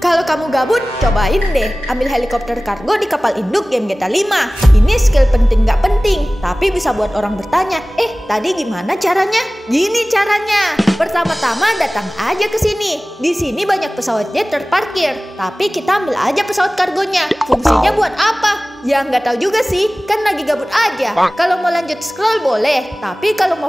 Kalau kamu gabut, cobain deh ambil helikopter kargo di kapal induk game GTA 5. Ini skill penting gak penting, tapi bisa buat orang bertanya, eh tadi gimana caranya? Gini caranya. Pertama-tama datang aja ke sini. Di sini banyak pesawat jet terparkir, tapi kita ambil aja pesawat kargonya. Fungsinya buat apa? Ya nggak tahu juga sih, kan lagi gabut aja. Kalau mau lanjut scroll boleh, tapi kalau mau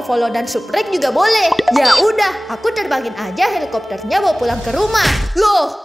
follow dan subrek juga boleh. Ya udah, aku terbangin aja helikopternya bawa pulang ke rumah. Loh,